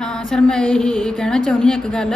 ਹਾਂ ਸਰ, ਮੈਂ ਇਹ ਕਹਿਣਾ ਚਾਹੁੰਦੀ ਹਾਂ ਇੱਕ ਗੱਲ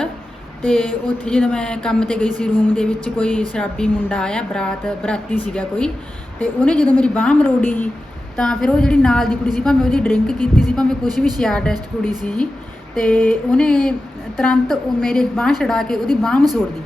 ਤੇ ਉੱਥੇ ਜਦੋਂ ਮੈਂ ਕੰਮ ਤੇ ਗਈ ਸੀ ਰੂਮ ਦੇ ਵਿੱਚ ਕੋਈ ਸ਼ਰਾਬੀ ਮੁੰਡਾ ਆਇਆ, ਬਰਾਤ, ਬਰਾਤੀ ਸੀਗਾ ਕੋਈ ਤੇ ਉਹਨੇ ਜਦੋਂ ਮੇਰੀ ਬਾਹ ਮਰੋੜੀ ਜੀ ਤਾਂ ਫਿਰ ਉਹ ਜਿਹੜੀ ਨਾਲ ਦੀ ਕੁੜੀ ਸੀ, ਭਾਵੇਂ ਉਹਦੀ ਡਰਿੰਕ ਕੀਤੀ ਸੀ, ਭਾਵੇਂ ਕੁਝ ਵੀ ਸ਼ਿਆਰ ਟੈਸਟ ਕੁੜੀ ਸੀ ਜੀ ਤੇ ਉਹਨੇ ਤੁਰੰਤ ਉਹ ਮੇਰੇ ਬਾਹ ਛਡਾ ਕੇ ਉਹਦੀ ਬਾਹ ਮਸੋੜਦੀ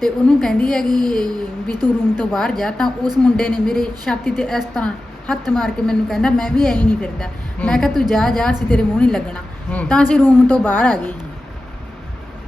ਤੇ ਉਹਨੂੰ ਕਹਿੰਦੀ ਹੈਗੀ ਵੀ ਤੂੰ ਰੂਮ ਤੋਂ ਬਾਹਰ ਜਾ ਤਾਂ ਉਸ ਮੁੰਡੇ ਨੇ ਮੇਰੇ ਛਾਤੀ ਤੇ ਇਸ ਤਰ੍ਹਾਂ ਹੱਥ ਮਾਰ ਕੇ ਮੈਨੂੰ ਕਹਿੰਦਾ ਮੈਂ ਵੀ ਐਂ ਹੀ ਨਹੀਂ ਫਿਰਦਾ। ਮੈਂ ਕਿਹਾ ਤੂੰ ਜਾ ਜਾ ਅਸੀਂ ਤੇਰੇ ਮੂੰਹ ਨਹੀਂ ਲੱਗਣਾ। ਤਾਂ ਅਸੀਂ ਰੂਮ ਤੋਂ ਬਾਹਰ ਆ ਗਏ ਜੀ।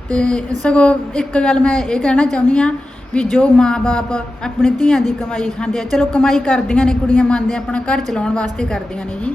ਤੇ ਸਗੋਂ ਇੱਕ ਗੱਲ ਮੈਂ ਇਹ ਕਹਿਣਾ ਚਾਹੁੰਦੀ ਆ ਵੀ ਜੋ ਮਾਪੇ ਆਪਣੀ ਧੀਆਂ ਦੀ ਕਮਾਈ ਖਾਂਦੇ ਆ ਚਲੋ ਕਮਾਈ ਕਰਦੀਆਂ ਨੇ ਕੁੜੀਆਂ ਮੰਨਦੇ ਆ, ਆਪਣਾ ਘਰ ਚਲਾਉਣ ਵਾਸਤੇ ਕਰਦੀਆਂ ਨੇ ਜੀ।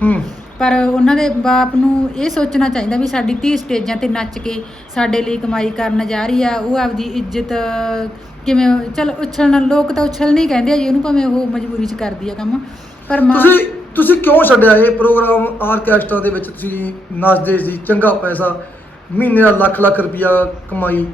ਪਰ ਉਹਨਾਂ ਦੇ ਬਾਪ ਨੂੰ ਇਹ ਸੋਚਣਾ ਚਾਹੀਦਾ ਵੀ ਸਾਡੀ ਧੀ ਸਟੇਜਾਂ ਤੇ ਨੱਚ ਕੇ ਸਾਡੇ ਲਈ ਕਮਾਈ ਕਰਨ ਜਾ ਰਹੀ ਆ ਉਹ ਆਪਦੀ ਇੱਜ਼ਤ ਕਿਵੇਂ ਚਲ ਉਛਲਣ ਲੋਕ ਤਾਂ ਉਛਲ ਨਹੀਂ ਕਹਿੰਦੇ ਆ ਜੀ ਉਹਨੂੰ ਭਾਵੇਂ ਉਹ ਮਜਬੂਰੀ 'ਚ ਕਰਦੀ ਆ ਕੰਮ। ਪਰ ਮਾਂ ਤੁਸੀਂ ਤੁਸੀਂ ਕਿਉਂ ਛੱਡਿਆ ਇਹ ਪ੍ਰੋਗਰਾਮ ਆਰਕੈਸਟਰਾ ਦੇ ਵਿੱਚ? ਤੁਸੀਂ ਨੱਚਦੇ ਸੀ ਚੰਗਾ ਪੈਸਾ ਮਹੀਨੇ ਦਾ ਲੱਖ ਲੱਖ ਰੁਪਇਆ ਕਮਾਈ।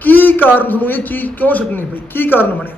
ਕੀ ਕਾਰਨ ਤੁਹਾਨੂੰ ਇਹ ਚੀਜ਼ ਕਿਉਂ ਛੱਡਣੀ ਪਈ? ਕੀ ਕਾਰਨ ਬਣਿਆ?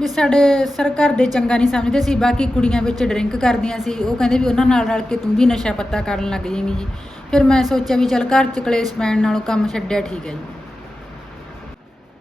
ਵੀ ਸਾਡੇ ਸਰ ਘਰ ਦੇ ਚੰਗਾ ਨਹੀਂ ਸਮਝਦੇ ਸੀ ਬਾਕੀ ਕੁੜੀਆਂ ਵਿੱਚ ਡਰਿੰਕ ਕਰਦੀਆਂ ਸੀ। ਉਹ ਕਹਿੰਦੇ ਵੀ ਉਹਨਾਂ ਨਾਲ ਰਲ ਕੇ ਤੂੰ ਵੀ ਨਸ਼ਾ ਪੱਤਾ ਕਰਨ ਲੱਗ ਜਾਏਂਗੀ ਜੀ। ਫਿਰ ਮੈਂ ਸੋਚਿਆ ਵੀ ਚਲ ਘਰ ਚ ਕਲੇਸ਼ ਪੈਣ ਨਾਲੋਂ ਕੰਮ ਛੱਡਿਆ ਠੀਕ ਹੈ ਜੀ।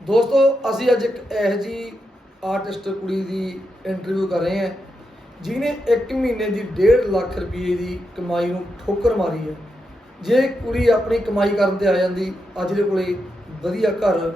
ਦੋਸਤੋ ਅਸੀਂ ਅੱਜ ਇੱਕ ਇਹੋ ਜੀ ਆਰਟਿਸਟ ਕੁੜੀ ਦੀ ਇੰਟਰਵਿਊ ਕਰ ਰਹੇ ਹਾਂ। ਜਿਹਨੇ 1 ਮਹੀਨੇ ਦੀ 1.5 ਲੱਖ ਰੁਪਏ ਦੀ ਕਮਾਈ ਨੂੰ ਠੋਕਰ ਮਾਰੀ ਹੈ। ਜੇ ਕੁੜੀ ਆਪਣੀ ਕਮਾਈ ਕਰਨ ਤੇ ਆ ਜਾਂਦੀ, ਅੱਜ ਦੇ ਕੋਲੇ ਵਧੀਆ ਘਰ,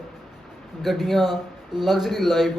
ਗੱਡੀਆਂ ਲਗਜ਼ਰੀ ਲਾਈਫ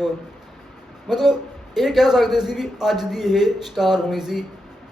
ਮਤਲਬ ਇਹ ਕਹਿ ਸਕਦੇ ਸੀ ਵੀ ਅੱਜ ਦੀ ਇਹ ਸਟਾਰ ਹੋਣੀ ਸੀ,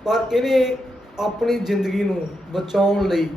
ਪਰ ਇਹਨੇ ਆਪਣੀ ਜ਼ਿੰਦਗੀ ਨੂੰ ਬਚਾਉਣ ਲਈ,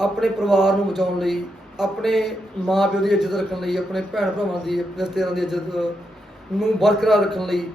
ਆਪਣੇ ਪਰਿਵਾਰ ਨੂੰ ਬਚਾਉਣ ਲਈ, ਆਪਣੇ ਮਾਂ-ਪਿਓ ਦੀ ਇੱਜ਼ਤ ਰੱਖਣ ਲਈ, ਆਪਣੇ ਭੈਣ ਭਰਾਵਾਂ ਦੀ, ਰਿਸ਼ਤੇਦਾਰਾਂ ਦੀ ਇੱਜ਼ਤ ਨੂੰ ਬਰਕਰਾਰ ਰੱਖਣ ਲਈ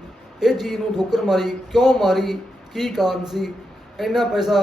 ਇਹ ਚੀਜ਼ ਨੂੰ ਠੋਕਰ ਮਾਰੀ ਕਿਉਂ ਮਾਰੀ ਕੀ ਕਾਰਨ ਸੀ? ਇੰਨਾ ਪੈਸਾ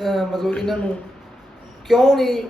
ਮਤਲਬ ਇਹਨਾਂ ਨੂੰ ਕਿਉਂ ਨਹੀਂ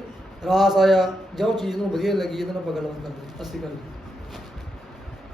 ਰਾਸ ਆਇਆ? ਜਾਂ ਉਹ ਚੀਜ਼ ਨੂੰ ਵਧੀਆ ਲੱਗੀ ਇਹਦੇ ਨਾਲ ਆਪਾਂ ਗੱਲਬਾਤ ਕਰਦੇ ਅਸੀਂ ਗੱਲ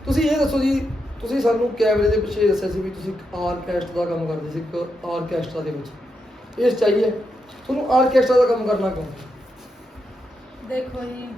ਤੁਸੀਂ ਇਹ ਦੱਸੋ ਜੀ ਤੁਸੀਂ ਸਾਨੂੰ ਕੈਮਰੇ ਦੇ ਪਿੱਛੇ ਦੱਸਿਆ ਸੀ ਵੀ ਤੁਸੀਂ ਆਰਕੈਸਟਰਾ ਦਾ ਕੰਮ ਕਰਦੇ ਸੀ ਇੱਕ ਆਰਕੈਸਟਰਾ ਦੇ ਵਿੱਚ। ਇਹ ਹੈ? ਤੁਹਾਨੂੰ ਆਰਕੈਸਟਰਾ ਦਾ ਕੰਮ ਕਰਨਾ ਕਿਉਂ? ਦੇਖੋ ਜੀ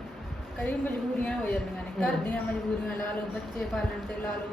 ਕਈ ਮਜਬੂਰੀਆਂ ਹੋ ਜਾਂਦੀਆਂ ਨੇ। ਘਰ। ਦੀਆਂ ਮਜਬੂਰੀਆਂ ਲਾ ਲਓ ਬੱਚੇ ਪਾਲਣ ਤੇ ਲਾ ਲਓ।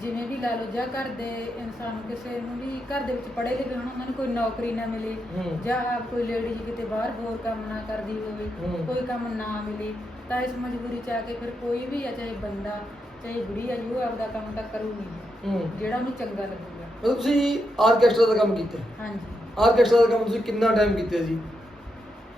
ਜਿਵੇਂ ਵੀ ਲਾ ਲਓ ਜਾਂ ਘਰ ਦੇ ਇਨਸਾਨ ਨੂੰ ਕਿਸੇ ਨੂੰ ਵੀ ਘਰ ਦੇ ਵਿੱਚ ਪੜ੍ਹੇ ਲਿਖੇ ਹੋਣ ਉਹਨਾਂ ਨੂੰ ਕੋਈ ਨੌਕਰੀ ਨਾ ਮਿਲੇ। ਜਾਂ ਆਪ ਕੋਈ ਲੇਡੀ ਕਿਤੇ ਬਾਹਰ ਹੋਰ ਕੰਮ ਨਾ ਕਰਦੀ ਹੋਵੇ। ਕੋਈ ਕੰਮ ਨਾ ਮਿਲੇ ਤਾਂ ਇਸ ਮਜਬੂਰੀ ਚ ਆ ਕੇ ਫਿਰ ਕੋਈ ਵੀ ਆ ਚਾਹੇ ਬੰਦਾ ਚਾਹੇ ਬੁੜੀ ਆ ਉਹ ਆਪਦਾ ਕੰਮ ਤਾਂ ਕਰੂਗੀ ਹੂੰ। ਜਿਹੜਾ ਉਹਨੂੰ ਚੰਗਾ ਲੱਗੂਗਾ। ਮਤਲਬ ਤੁਸੀਂ ਆਰਕੈਸਟਰਾ ਦਾ ਕੰਮ ਕੀਤਾ। ਹਾਂਜੀ। ਆਰਕੈਸਟਰਾ ਦਾ ਕੰਮ ਤੁਸੀਂ ਕਿੰਨਾ ਟਾਈਮ ਕੀਤਾ ਜੀ?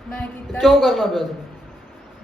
ਮੈਂ ਕੀਤਾ ਕਿਉਂ ਕਰਨਾ ਪਿਆ ਤੁਹਾਨੂੰ?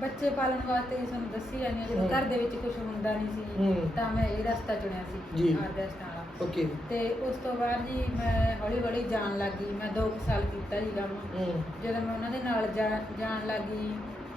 ਬੱਚੇ ਪਾਲਣ ਵਾਸਤੇ ਹੀ ਤੁਹਾਨੂੰ ਦੱਸੀ ਜਾਂਦੀ ਹਾਂ ਜਦੋਂ ਹਮ। ਘਰ ਦੇ ਵਿੱਚ ਕੁਝ ਹੁੰਦਾ ਨਹੀਂ ਹਮ। ਸੀ ਤਾਂ ਮੈਂ ਇਹ ਰਸਤਾ ਚੁਣਿਆ ਸੀ ਜੀ। ਵਾਲਾ ਓਕੇ ਤੇ ਉਸ ਤੋਂ ਬਾਅਦ ਜੀ ਮੈਂ ਹੌਲੀ ਹੌਲੀ ਜਾਣ ਲੱਗ ਮੈਂ 2 ਸਾਲ ਕੀਤਾ ਜੀ ਕੰਮ ਹੂੰ ਜਦੋਂ ਮੈਂ ਉਹਨਾਂ ਦੇ ਨਾਲ ਜਾ- ਜਾਣ ਲੱਗ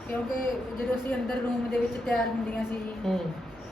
ਕਿਉਂਕਿ ਜਦੋਂ ਅਸੀਂ ਅੰਦਰ ਰੂਮ ਦੇ ਵਿੱਚ ਤਿਆਰ ਹੁੰਦੀਆਂ ਸੀ ਹੂੰ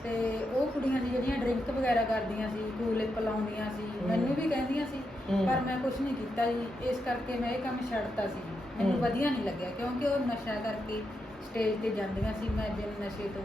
ਤੇ ਉਹ ਕੁੜੀਆਂ ਸੀ ਜਿਹੜੀਆਂ ਡਰਿੰਕ ਵਗੈਰਾ ਕਰਦੀਆਂ ਸੀ ਕੂਲਿਪ ਲਾਉਂਦੀਆਂ ਸੀ ਹਮ। ਮੈਨੂੰ ਵੀ ਕਹਿੰਦੀਆਂ ਸੀ ਹਮ। ਪਰ ਮੈਂ ਕੁਝ ਨਹੀਂ ਕੀਤਾ ਜੀ ਇਸ ਕਰਕੇ ਮੈਂ ਇਹ ਕੰਮ ਛੱਡਤਾ ਸੀ ਮੈਨੂੰ ਹਮ। ਵਧੀਆ ਨਹੀਂ ਲੱਗਿਆ ਕਿਉਂਕਿ ਉਹ ਨਸ਼ਾ ਕਰਕੇ ਸਟੇਜ ਤੇ ਜਾਂਦੀਆਂ ਸੀ ਮੈਂ ਬਿਨ ਨਸ਼ੇ ਤੋਂ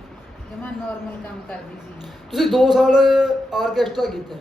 ਜਮਾ ਨਾਰਮਲ ਕੰਮ ਕਰਦੀ ਸੀ। ਤੁਸੀਂ 2 ਸਾਲ ਆਰਕੈਸਟਰਾ ਕੀਤਾ।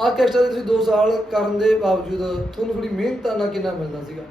ਆਰਕੈਸਟਰਾ ਦੇ ਤੁਸੀਂ 2 ਸਾਲ ਕਰਨ ਦੇ ਬਾਵਜੂਦ ਤੁਹਾਨੂੰ ਥੋੜੀ ਮਿਹਨਤ ਨਾਲ ਕਿੰਨਾ ਮਿਲਦਾ ਸੀਗਾ?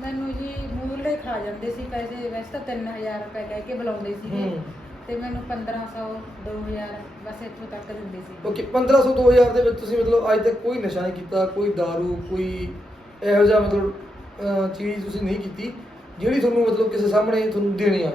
ਮੈਨੂੰ ਜੀ ਮੂਲੇ ਖਾ ਜਾਂਦੇ ਸੀ ਪੈਸੇ ਵੈਸੇ ਤਾਂ 3000 ਰੁਪਏ ਕਹਿ ਕੇ ਬੁਲਾਉਂਦੇ ਸੀਗੇ। ਤੇ ਮੈਨੂੰ 1500 2000 ਬਸ ਇੱਥੋਂ ਤੱਕ ਦਿੰਦੇ ਸੀ। ਓਕੇ 1500 2000 ਦੇ ਵਿੱਚ ਤੁਸੀਂ ਮਤਲਬ ਅੱਜ ਤੱਕ ਕੋਈ ਨਸ਼ਾ ਨਹੀਂ ਕੀਤਾ ਕੋਈ दारू ਕੋਈ ਇਹੋ ਜਿਹਾ ਮਤਲਬ ਅਹ, ਚੀਜ਼ ਤੁਸੀਂ ਨਹੀਂ ਕੀਤੀ। ਜਿਹੜੀ ਤੁਹਾਨੂੰ ਮਤਲਬ ਕਿਸੇ ਸਾਹਮਣੇ ਤੁਹਾਨੂੰ ਦੇਣੀ ਆ।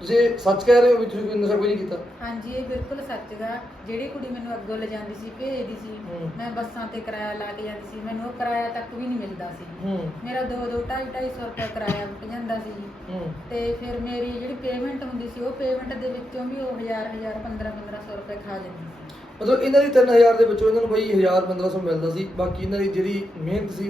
ਤੁਸੀਂ ਸੱਚ ਕਹਿ ਰਹੇ ਹੋ ਵੀ ਤੁਸੀਂ ਕੋਈ ਨਸ਼ਾ ਕੋਈ ਨਹੀਂ ਕੀਤਾ? ਹਾਂਜੀ ਇਹ ਬਿਲਕੁਲ ਸੱਚ ਗਾ। ਜਿਹੜੀ ਕੁੜੀ ਮੈਨੂੰ ਅੱਗੋਂ ਲਿਜਾਂਦੀ ਸੀ ਭੇਜਦੀ ਸੀ। ਮੈਂ ਬੱਸਾਂ ਤੇ ਕਿਰਾਇਆ ਲਾ ਕੇ ਜਾਂਦੀ ਸੀ। ਮੈਨੂੰ ਉਹ ਕਿਰਾਇਆ ਤੱਕ ਵੀ ਨਹੀਂ ਮਿਲਦਾ ਸੀ। ਹੂੰ। ਮੇਰਾ 2 2 2.5 250 ਰੁਪਏ ਕਿਰਾਇਆ ਜਾਂਦਾ ਸੀ। ਹੂੰ। ਤੇ ਫਿਰ ਮੇਰੀ ਜਿਹੜੀ ਪੇਮੈਂਟ ਹੁੰਦੀ ਸੀ ਉਹ ਪੇਮੈਂਟ ਦੇ ਵਿੱਚੋਂ ਵੀ ਉਹ 1000 1000 15 1500 ਰੁਪਏ ਖਾ ਜਾਂਦੀ ਸੀ। ਮਤਲਬ ਇਹਨਾਂ ਦੀ 3000 ਦੇ ਵਿੱਚੋਂ ਇਹਨਾਂ ਨੂੰ ਬਈ 1000 1500 ਮਿਲਦਾ ਸੀ। ਬਾਕੀ ਇਹਨਾਂ ਦੀ ਜਿਹੜੀ ਮਿਹਨਤ ਸੀ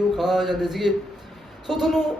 ਉਹ ਖਾ ਜਾਂਦੇ ਸੀਗੇ। ਸੋ ਤੁਹਾਨੂੰ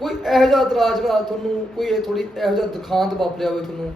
ਕੋਈ ਇਹੋ ਜਿਹਾ ਇਤਰਾਜ਼ ਨਾਲ ਤੁਹਾਨੂੰ? ਕੋਈ ਇਹ ਥੋੜੀ ਇਹੋ ਜਿਹਾ ਦੁਖਾਂਤ ਵਾਪਰਿਆ ਹੋਵੇ ਤੁਹਾਨੂੰ?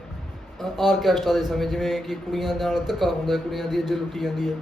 ਆਰਕੈਸਟਰਾ ਦੇ ਸਮੇਂ ਜਿਵੇਂ ਕਿ ਕੁੜੀਆਂ ਨਾਲ ਧੱਕਾ ਹੁੰਦਾ ਕੁੜੀਆਂ ਦੀ ਇੱਜ਼ਤ ਲੁੱਟੀ ਜਾਂਦੀ ਹੈ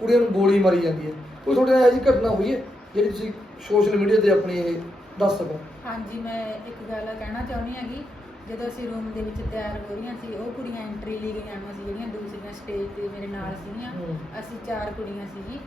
ਕੁੜੀਆਂ ਨੂੰ ਗੋਲੀ ਮਾਰੀ ਜਾਂਦੀ ਹੈ। ਕੋਈ ਤੁਹਾਡੇ ਨਾਲ ਇਹੋ ਜਿਹੀ ਘਟਨਾ ਹੋਈ ਹੈ ਜਿਹੜੀ ਤੁਸੀਂ ਸੋਸ਼ਲ ਮੀਡੀਆ ਤੇ ਆਪਣੀ ਇਹ ਦੱਸ ਸਕੋ? ਹਾਂਜੀ ਮੈਂ ਇੱਕ ਗੱਲ ਕਹਿਣਾ ਚਾਹੁੰਦੀ ਹੈਗੀ ਜਦੋਂ ਅਸੀਂ ਰੂਮ ਦੇ ਵਿੱਚ ਤਿਆਰ ਹੋ ਰਹੀਆਂ ਸੀ ਉਹ ਕੁੜੀਆਂ ਐਂਟਰੀ ਲਈ ਗਈਆਂ ਸੀ ਜਿਹੜੀਆਂ ਦੂਸਰੀਆਂ ਸਟੇਜ ਤੇ ਮੇਰੇ ਨਾਲ ਸੀਗੀਆਂ। ਅਸੀਂ ਚਾਰ ਕੁੜੀਆਂ ਸੀ ਜੀ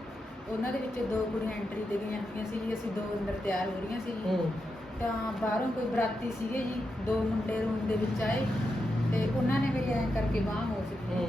ਉਹਨਾਂ ਦੇ ਵਿੱਚੋਂ ਦੋ ਕੁੜੀਆਂ ਐਂਟਰੀ ਤੇ ਗਈਆਂ ਸੀ ਅਸੀਂ ਦੋ ਅੰਦਰ ਤਿਆਰ ਹੋ ਰਹੀਆਂ ਸੀ ਤਾਂ ਬਾਹਰੋਂ ਕੋਈ ਬਰਾਤੀ ਸੀਗੇ ਜੀ ਦੋ ਮੁੰਡੇ ਰੂਮ ਦੇ ਵਿੱਚ ਆਏ ਤੇ ਉਹਨਾਂ ਨੇ ਮੇਰੀ ਐਂ ਕਰਕੇ ਬਾਹ ਹੋ ਹੂੰ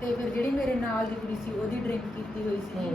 ਤੇ ਫਿਰ ਜਿਹੜੀ ਮੇਰੇ ਨਾਲ ਦੀ ਕੁੜੀ ਸੀ ਉਹਦੀ ਡਰਿੰਕ ਕੀਤੀ ਹੋਈ ਸੀ।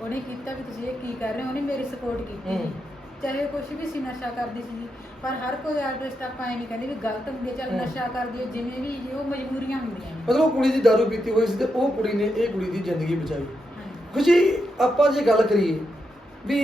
ਉਹਨੇ ਕੀਤਾ ਵੀ ਤੁਸੀਂ ਇਹ ਕੀ ਕਰ ਰਹੇ ਹੋ ਉਹਨੇ ਮੇਰੀ ਸਪੋਰਟ ਕੀਤੀ। ਚਾਹੇ ਕੁਝ ਵੀ ਸੀ ਨਸ਼ਾ ਕਰਦੀ ਸੀ ਪਰ ਹਰ ਕੋਈ ਆਰਟਿਸਟ ਆਪਾਂ ਐ ਨਹੀਂ ਕਹਿੰਦੇ ਵੀ ਗਲਤ ਹੁੰਦੀ ਚੱਲ। ਨਸ਼ਾ ਕਰਦੀ ਹੈ ਜਿਵੇਂ ਵੀ ਉਹ ਮਜਬੂਰੀਆਂ ਹੁੰਦੀਆਂ ਮਤਲਬ ਉਹ ਕੁੜੀ ਦੀ ਦਾਰੂ ਪੀਤੀ ਹੋਈ ਸੀ ਤੇ ਉਹ ਕੁੜੀ ਨੇ ਇਹ ਕੁੜੀ ਦੀ ਜ਼ਿੰਦਗੀ ਬਚਾਈ। ਖੁਸ਼ੀ ਆਪਾਂ ਜੇ ਗੱਲ ਕਰੀਏ ਵੀ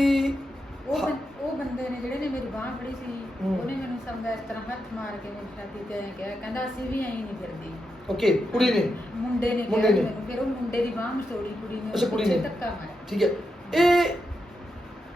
ਉਹ ਬੰਦੇ ਨੇ ਜਿਹੜੇ ਨੇ ਮੇਰੀ ਬਾਹ ਫੜੀ ਸੀ। ਉਹਨੇ ਮੈਨੂੰ ਸਮਝਾ ਇਸ ਤਰ੍ਹਾਂ ਹੱਥ ਮਾਰ ਕੇ ਮੇਰੀ ਛਾਤੀ ਤੇ ਐਂ ਕਿਹਾ। ਕਹਿੰਦਾ ਅਸੀਂ ਵੀ ਐਂ ਨਹੀਂ ਫਿਰਦੇ ਓਕੇ ਕੁੜੀ ਨੇ? ਮੁੰਡੇ ਨੇ ਮੁੰਡੇ ਕਿਹਾ ਨੇ। ਮੈਨੂੰ। ਫਿਰ ਉਹ ਮੁੰਡੇ ਦੀ ਬਾਹ ਮਸੋੜੀ ਕੁੜੀ ਨੇ ਅੱਛਾ, ਕੁੜੀ ਨੇ। ਧੱਕਾ ਮਾਰਿਆ। ਠੀਕ ਹੈ। ਇਹ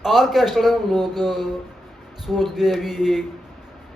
ਆਰਕੈਸਟਰਾ ਨੂੰ ਲੋਕ ਸੋਚਦੇ ਆ ਵੀ ਇਹ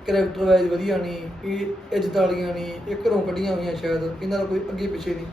ਕਰੈਕਟਰ ਵਾਈਜ਼ ਵਧੀਆ ਨਹੀਂ ਇਹ ਇੱਜ਼ਤ ਵਾਲੀਆਂ ਨਹੀਂ ਇਹ ਘਰੋਂ ਕੱਢੀਆਂ ਹੋਈਆਂ ਸ਼ਾਇਦ ਇਹਨਾਂ ਦਾ ਕੋਈ ਅੱਗੇ ਪਿੱਛੇ ਨਹੀਂ।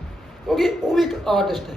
ਕਿਉਂਕਿ ਉਹ ਵੀ ਇੱਕ ਆਰਟਿਸਟ ਹੈ।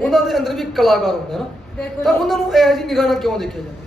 ਉਹਨਾਂ ਦੇ ਅੰਦਰ ਵੀ ਇੱਕ ਕਲਾਕਾਰ ਹੁੰਦਾ ਹੈ ਨਾ। ਦੇਖੋ ਤਾਂ ਜੀ, ਉਹਨਾਂ ਨੂੰ ਇਹੋ ਜਿਹੀ ਨਿਗਾਹ ਨਾਲ ਕਿਉਂ ਦੇਖਿਆ ਜਾਂਦਾ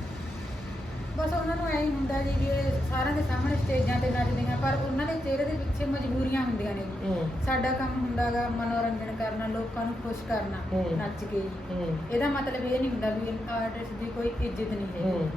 ਬਸ ਉਹਨਾਂ ਨੂੰ ਐਂ ਹੀ ਹੁੰਦਾ ਜੀ ਵੀ ਇਹ ਸਾਰਿਆਂ ਦੇ ਸਾਹਮਣੇ ਸਟੇਜਾਂ ਤੇ ਨੱਚਦੀਆਂ ਪਰ ਉਹਨਾਂ ਦੇ ਚਿਹਰੇ ਦੇ ਪਿੱਛੇ ਮਜਬੂਰੀਆਂ ਹੁੰਦੀਆਂ ਨੇ ਜੀ। ਹੂੰ। ਸਾਡਾ ਕੰਮ ਹੁੰਦਾਗਾ ਮਨੋਰੰਜਨ ਕਰਨਾ ਲੋਕਾਂ ਨੂੰ ਖੁਸ਼ ਕਰਨਾ ਹੂੰ। ਨੱਚ ਕੇ ਜੀ। ਹੂੰ। ਇਹਦਾ ਮਤਲਬ ਇਹ ਨਹੀਂ ਹੁੰਦਾ ਵੀ ਆਰਟਿਸਟ ਦੀ ਕੋਈ ਇੱਜ਼ਤ ਨਹੀਂ ਹੈ ਹੂੰ।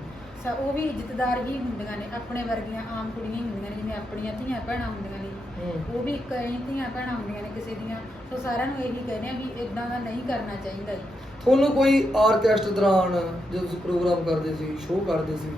ਸਾ ਉਹ ਵੀ ਇੱਜ਼ਤਦਾਰ ਹੀ ਹੁੰਦੀਆਂ ਨੇ ਆਪਣੇ ਵਰਗੀਆਂ ਆਮ ਕੁੜੀਆਂ ਹੀ ਹੁੰਦੀਆਂ ਨੇ ਜਿਵੇਂ ਆਪਣੀਆਂ ਧੀਆਂ ਭੈਣਾਂ ਹੁੰਦੀਆਂ ਨੇ। ਹੂੰ। ਉਹ ਵੀ ਕਈ ਧੀਆਂ ਭੈਣਾਂ ਹੁੰਦੀਆਂ ਨੇ ਕਿਸੇ ਦੀਆਂ। ਸੋ ਸਾਰਿਆਂ ਨੂੰ ਇਹੀ ਕਹਿੰਦੇ ਆ ਵੀ ਇਦਾਂ ਦਾ ਨਹੀਂ ਕਰਨਾ ਚਾਹੀਦਾ ਜੀ। ਤੁਹਾਨੂੰ ਕੋਈ ਆਰਕੈਸਟ ਦੌਰਾਨ ਜਦੋਂ ਤੁਸੀਂ ਪ੍ਰੋਗਰਾਮ ਕਰਦੇ ਸੀ ਸ਼ੋਅ ਕਰਦੇ ਸੀ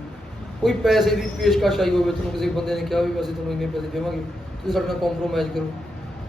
ਕੋਈ ਪੈਸੇ ਦੀ ਪੇਸ਼ਕਸ਼ ਆਈ ਹੋਵੇ ਤੁਹਾਨੂੰ ਕਿਸੇ ਬੰਦੇ ਨੇ ਕਿਹਾ ਵੀ ਅਸੀਂ ਤੁਹਾਨੂੰ ਇੰਨੇ ਪੈਸੇ ਦੇਵਾਂਗੇ ਤੁਸੀਂ ਸਾਡੇ ਨਾਲ ਕੰਪਰੋਮਾਈਜ਼ ਕਰੋ।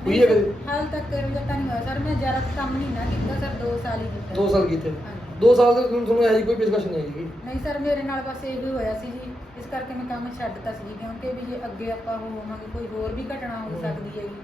ਹੋਈ ਹੈ ਕਦੇ? ਹਾਲ ਤੱਕ ਇਹੋ ਜਿਹਾ ਤਾਂ ਨਹੀਂ ਹੋਇਆ। ਸਰ ਮੈਂ ਜ਼ਿਆਦਾ ਕੰਮ ਨਹੀਂ ਨਾ ਕੀਤਾ ਸਰ 2 ਸਾਲ ਹੀ ਕੀਤਾ। 2 ਸਾਲ ਕੀਤੇ? ਹਾਂਜੀ। 2 ਸਾਲ ਦੇ ਤੁਹਾਨੂੰ ਤੁਹਾਨੂੰ ਇਹੋ ਜਿਹੀ ਕੋਈ ਪੇਸ਼ਕਸ਼ ਨਹੀਂ ਆਈ ਨਹੀਂ ਸਰ ਮੇਰੇ ਨਾਲ ਬਸ ਇਹ ਹੀ ਹੋਇਆ ਸੀ ਜੀ। ਇਸ ਕਰਕੇ ਮੈਂ ਕੰਮ ਛੱਡਤਾ ਸੀ ਜੀ, ਕਿਉਂਕਿ ਵੀ ਜੇ ਅੱਗੇ ਆਪਾਂ ਹੋਵਾਂਗੇ ਕੋਈ ਹੋਰ ਵੀ ਘਟਨਾ ਹੋ ਹਮ। ਸਕਦੀ ਹੈਗੀ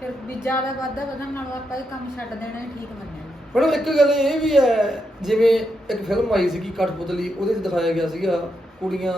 ਫਿਰ ਵੀ ਜ਼ਿਆਦਾ ਵਾਧਾ ਵਧਣ ਨਾਲੋਂ ਆਪਾਂ ਇਹ ਕੰਮ ਛੱਡ ਦੇਣਾ ਹੀ ਠੀਕ ਮੰਨਿਆ ਜੀ। ਮੈਡਮ ਇੱਕ ਗੱਲ ਇਹ ਵੀ ਹੈ ਜਿਵੇਂ ਇੱਕ ਫਿਲਮ ਆਈ ਸੀ ਕਠਪੁਤਲੀ ਉਹਦੇ 'ਚ ਦਿਖਾਇਆ ਗਿਆ ਸੀਗਾ ਕੁੜੀਆਂ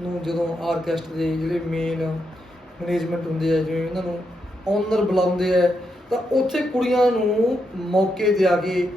ਨੂੰ ਜਦੋਂ ਆਰਕੈਸਟ ਦੇ ਜਿਹੜੇ ਮੇਨ ਮੈਨੇਜਮੈਂਟ ਹੁੰਦੇ ਆ ਜਿਵੇਂ ਉਹਨਾਂ ਨੂੰ ਓਨਰ ਬੁਲਾਉਂਦੇ ਆ ਤਾਂ ਉੱਥੇ ਕੁੜੀਆਂ ਨੂੰ ਮੌਕੇ ਤੇ ਆ ਕੇ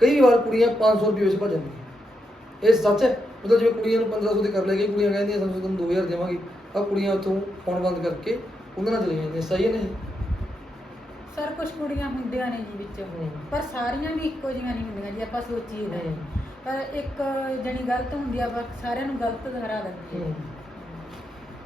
ਕਈ ਵਾਰ ਕੁੜੀਆਂ 500 ਰੁਪਏ ਵਿੱਚ ਭੱਜ ਜਾਂਦੀਆਂ। ਇਹ ਸੱਚ ਹੈ? ਮਤਲਬ ਜਿਵੇਂ ਕੁੜੀਆਂ ਨੂੰ 1500 ਦੇ ਕਰ ਲੈ ਗਈ ਕੁੜੀਆਂ ਕਹਿੰਦੀਆਂ ਸਾਨੂੰ ਤੁਹਾਨੂੰ 2000 ਦੇਵਾਂਗੇ। ਆ ਕੁੜੀਆਂ ਉੱਥੋਂ ਫੋਨ ਬੰਦ ਕਰਕੇ ਉਹਨਾਂ ਨਾਲ ਚਲੀਆਂ ਜਾਂਦੀਆਂ। ਸਹੀ ਹੈ ਨਹੀਂ? ਸਰ ਕੁਝ ਕੁੜੀਆਂ ਹੁੰਦੀਆਂ ਨੇ ਜੀ ਵਿੱਚ। ਪਰ ਸਾਰੀਆਂ ਵੀ ਇੱਕੋ ਜਿਹੀਆਂ ਨਹੀਂ ਹੁੰਦੀਆਂ ਜੀ ਆਪਾਂ ਸੋਚੀਏ ਤਾਂ। ਪਰ ਇੱਕ ਜਣੀ ਗਲਤ ਹੁੰਦੀ ਆ ਬਸ ਸਾਰਿਆਂ ਨੂੰ ਗਲਤ ਦੁਹਰਾ ਦਿੰਦੀ।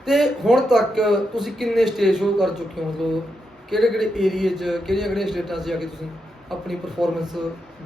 ਤੇ ਹੁਣ ਤੱਕ ਤੁਸੀਂ ਕਿੰਨੇ ਸਟੇਜ ਸ਼ੋਅ ਕਰ ਚੁੱਕੇ ਹੋ ਮਤਲਬ ਕਿਹੜੇ ਕਿਹੜੇ ਏਰੀਏ 'ਚ ਕਿਹੜੀਆਂ ਕਿਹੜੀਆਂ ਸਟੇਟਾਂ 'ਚ ਜਾ ਕੇ ਤੁਸੀਂ ਆਪਣੀ ਪਰਫਾਰਮੈਂਸ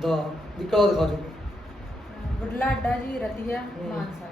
ਦਾ ਦੀ ਕਲਾ ਦਿਖਾ ਚੁੱਕੇ ਹੋ? ਬੁਢਲਾਡਾ ਜੀ ਰਤੀਆ ਹਮ। ਮਾਨਸਾ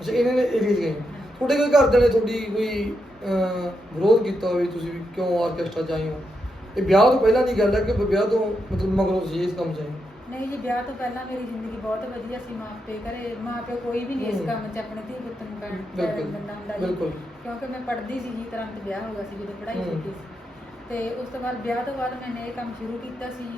ਅੱਛਾ ਇਹਨਾਂ ਨੇ ਏਰੀਏ 'ਚ ਗਏ ਹੋ। ਤੁਹਾਡੇ ਕੋਈ ਘਰਦਿਆਂ ਨੇ ਤੁਹਾਡੀ ਕੋਈ ਅਹ, ਵਿਰੋਧ ਕੀਤਾ ਹੋਵੇ ਤੁਸੀਂ ਵੀ ਕਿਉਂ ਆਰਕੈਸਟਰਾ 'ਚ ਆਏ ਹੋ ਇਹ ਵਿਆਹ ਤੋਂ ਪਹਿਲਾਂ ਦੀ ਗੱਲ ਹੈ ਕਿ ਵਿਆਹ ਤੋਂ ਮਤਲਬ ਮਗਰੋਂ ਤੁਸੀਂ ਇਸ ਕੰਮ 'ਚ ਆਏ ਹੋ? ਨਹੀਂ ਜੀ ਵਿਆਹ ਤੋਂ ਪਹਿਲਾਂ ਮੇਰੀ ਜ਼ਿੰਦਗੀ ਬਹੁਤ ਵਧੀਆ ਸੀ ਮਾਂ ਪਿਓ ਘਰੇ ਮਾਂ ਪਿਓ ਕੋਈ ਵੀ ਨਹੀਂ ਇਸ। ਕੰਮ 'ਚ ਆਪਣੇ ਧੀ ਪੁੱਤ ਨੂੰ ਕਹਿਣ ਬਿਲਕੁਲ, ਕਹਿਣ ਦਿੰਦਾ ਹੁੰਦਾ ਜੀ ਬਿਲਕੁਲ। ਕਿਉਂਕਿ ਮੈਂ ਪੜ੍ਹਦੀ ਸੀ ਜੀ ਤੁਰੰਤ ਵਿਆਹ ਹੋ ਗਿਆ ਸੀ ਜਦੋਂ ਪੜ੍ਹਾਈ ਹਮ। ਕੀਤੀ ਸੀ ਤੇ ਉਸ ਤੋਂ ਬਾਅਦ ਵਿਆਹ ਤੋਂ ਬਾਅਦ ਮੈंने ਇਹ ਕੰਮ ਸ਼ੁਰੂ ਕੀਤਾ ਸੀ।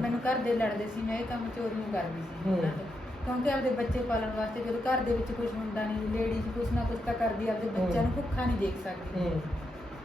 ਮੈਨੂੰ ਘਰ ਦੇ ਲੜਦੇ ਸੀ ਮੈਂ ਇਹ ਕੰਮ ਚੋਰੀ ਨੂੰ ਕਰਦੀ ਸੀ ਹਮ। ਉਹਨਾਂ ਤੋਂ। ਕਿਉਂਕਿ ਆਪਦੇ ਬੱਚੇ ਪਾਲਣ ਵਾਸਤੇ ਜਦੋਂ ਘਰ ਦੇ ਵਿੱਚ ਕੁਝ ਹੁੰਦਾ ਨਹੀਂ ਲੇਡੀਜ਼ ਕੁਝ ਨਾ ਕੁਝ ਤਾਂ ਕਰਦੀ ਆਪਦੇ ਬੱਚਿਆਂ ਨੂੰ ਭੁੱਖਾ ਨਹੀਂ ਦੇਖ ਸਕਦੀ ਹੂੰ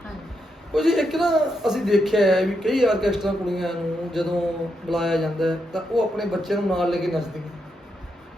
ਹਾਂਜੀ ਉਹ ਜੀ ਇੱਕ ਨਾ ਅਸੀਂ ਦੇਖਿਆ ਹੈ ਵੀ ਕਈ ਆਰਕੈਸਟਰਾ ਕੁੜੀਆਂ ਨੂੰ ਜਦੋਂ ਬੁਲਾਇਆ ਜਾਂਦਾ ਹੈ ਤਾਂ ਉਹ ਆਪਣੇ ਬੱਚਿਆਂ ਨੂੰ ਨਾਲ ਲੈ ਕੇ ਨੱਚਦੀਆਂ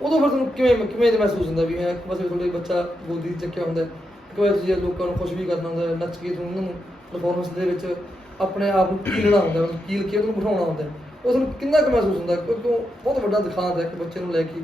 ਉਦੋਂ ਫਿਰ ਤੁਹਾਨੂੰ ਕਿਵੇਂ ਕਿਵੇਂ ਦਾ ਮਹਿਸੂਸ ਹੁੰਦਾ ਵੀ ਹੈ ਇੱਕ ਪਾਸੇ ਤੁਹਾਡੇ ਬੱਚਾ ਗੋਦੀ 'ਚ ਚੱਕਿਆ ਹੁੰਦਾ ਹੈ, ਇੱਕ ਪਾਸੇ ਤੁਸੀਂ ਲੋਕਾਂ ਨੂੰ ਖੁਸ਼ ਵੀ ਕਰਨਾ ਹੁੰਦਾ ਹੈ, ਨੱਚ ਕੇ ਤੁਹਾਨੂੰ ਉਹਨਾਂ ਨੂੰ ਪਰਫਾਰਮੈਂਸ ਦੇ ਵਿੱਚ ਆਪਣੇ ਆਪ ਨੂੰ ਕੀਲਣਾ ਹੁੰਦਾ ਹੈ, ਮਤਲਬ ਕੀਲ ਕੇ ਉਹਨੂੰ ਬਿਠਾਉਣਾ ਹੁੰਦਾ ਹੈ। ਉਹ ਤੁਹਾਨੂੰ ਕਿੰਨਾ ਕੁ ਮਹਿਸੂਸ ਹੁੰਦਾ ਹੈ? ਕਿਉਂਕਿ ਉਹ ਬਹੁਤ ਵੱਡਾ ਦਿਖਾਉਂਦਾ ਹੈ ਕਿ ਬੱਚੇ ਨੂੰ ਲੈ ਕੇ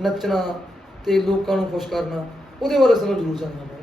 ਨੱਚਣਾ ਤੇ ਲੋਕਾਂ ਨੂੰ ਖੁਸ਼ ਕਰਨਾ ਉਹਦੇ ਬਾਰੇ ਸਾਨੂੰ ਜ਼ਰੂਰ ਜਾਣਨਾ ਪਊ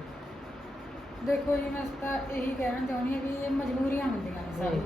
ਦੇਖੋ ਜੀ ਮੈਂ ਤਾਂ ਇਹੀ ਕਹਿਣਾ ਚਾਹੁੰਦੀ ਹਾਂ ਵੀ ਇਹ ਮਜਬੂਰੀਆਂ ਹੁੰਦੀਆਂ ਨੇ ਸਾਰੀਆਂ।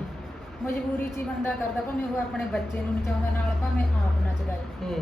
ਮਜਬੂਰੀ 'ਚ ਹੀ ਬੰਦਾ ਕਰਦਾ ਭਾਵੇਂ ਉਹ ਆਪਣੇ ਬੱਚੇ ਨੂੰ ਨਚਾਉਂਦਾ ਨਾਲ ਭਾਵੇਂ ਆਪ ਨੱਚਦਾ ਹੈ।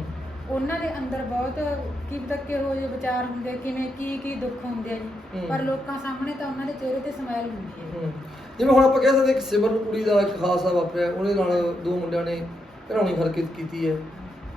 ਉਹਨਾਂ ਦੇ ਅੰਦਰ ਬਹੁਤ ਕੀ ਪਤਾ ਕਿਹੋ ਜਿਹੇ ਵਿਚਾਰ ਹੁੰਦੇ ਕਿਵੇਂ ਕੀ ਕੀ ਦੁੱਖ ਹੁੰਦੇ ਆ ਜੀ। ਹੂੰ। ਪਰ ਲੋਕਾਂ ਸਾਹਮਣੇ ਤਾਂ ਉਹਨਾਂ ਦੇ ਚਿਹਰੇ ਤੇ ਸਮਾਈਲ ਹੁੰਦੀ ਹੈ। ਜਿਵੇਂ ਹੁਣ ਆਪਾਂ ਕਹਿ ਸਕਦੇ ਕਿ ਸਿਮਰਨ ਕੁੜੀ ਦਾ ਇੱਕ ਹਾਦਸਾ ਵਾਪਰਿਆ ਉਹਦੇ ਨਾਲ ਦੋ ਮੁੰਡਿਆਂ ਨੇ ਘਰਾਉਣੀ ਹਰਕਤ ਕੀਤੀ ਹੈ।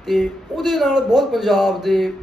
ਤੇ ਉਹਦੇ ਨਾਲ ਬਹੁਤ ਪੰਜਾਬ ਦੇ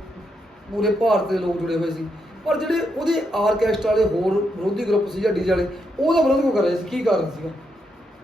ਪੂਰੇ ਭਾਰਤ ਦੇ ਲੋਕ ਜੁੜੇ ਹੋਏ ਸੀ। ਪਰ ਜਿਹੜੇ ਉਹਦੇ ਆਰਕੈਸਟਰਾ ਵਾਲੇ ਹੋਰ ਵਿਰੋਧੀ ਗਰੁੱਪ ਸੀ ਜਾਂ ਡੀਜੇ ਵਾਲੇ ਉਹਦਾ ਵਿਰੋਧ ਕਿਉਂ ਕਰ ਰਹੇ ਸੀ ਕੀ ਕਾਰਨ ਸੀਗਾ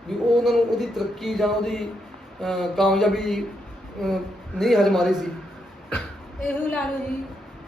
ਵੀ ਉਹ ਉਹਨਾਂ ਨੂੰ ਉਹਦੀ ਤਰੱਕੀ ਜਾਂ ਉਹਦੀ ਕਾਮਯਾਬੀ ਨਹੀਂ ਹਜਮ ਰਹੀ ਸੀ ਇਹੋ ਲਾ ਲਓ ਜੀ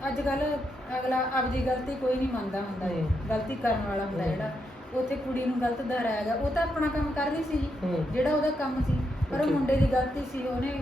ਅੱਜ ਕੱਲ ਅਗਲਾ ਆਪਦੀ ਗਲਤੀ ਕੋਈ ਨਹੀਂ ਮੰਨਦਾ ਹੁੰਦਾ ਜੀ। ਗਲਤੀ ਕਰਨ ਵਾਲਾ ਹੁੰਦਾ। ਜਿਹੜਾ ਉੱਥੇ ਕੁੜੀ ਨੂੰ ਗਲਤ ਦੁਹਰਾਇਆ ਗਿਆ ਉਹ ਤਾਂ ਆਪਣਾ ਕੰਮ ਕਰ ਰਹੀ ਸੀ ਜੀ। ਜਿਹੜਾ ਉਹਦਾ ਕੰਮ ਸੀ ਪਰ. ਮੁੰਡੇ ਦੀ ਗਲਤੀ ਸੀ ਉਹਨੇ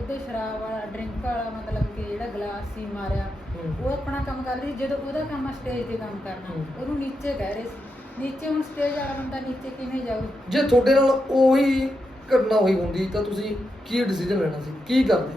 ਉਹਦੇ ਸ਼ਰਾਬ ਵਾਲਾ ਡਰਿੰਕ ਵਾਲਾ ਮਤਲਬ ਕਿ ਜਿਹੜਾ ਗਲਾਸ ਸੀ ਮਾਰਿਆ ਹੂੰ। ਉਹ ਆਪਣਾ ਕੰਮ ਕਰ ਰਹੀ ਸੀ। ਜਦੋਂ ਉਹਦਾ ਕੰਮ ਆ ਸਟੇਜ ਤੇ ਕੰਮ ਕਰਨਾ। ਹੂੰ। ਉਹਨੂੰ ਨੀਚੇ ਕਹਿ ਰਹੇ ਸੀ। ਨੀਚੇ ਹੁਣ ਸਟੇਜ ਵਾਲਾ ਬੰਦਾ ਨੀਚੇ ਕਿਵੇਂ ਜਾਊ? ਜੇ ਤੁਹਾਡੇ ਨਾਲ ਉਹੀ ਘਟਨਾ ਹੋਈ ਹੁੰਦੀ ਤਾਂ ਤੁਸੀਂ ਕੀ ਡਿਸੀਜਨ ਲੈਣਾ ਸੀ? ਕੀ ਕਰਦੇ?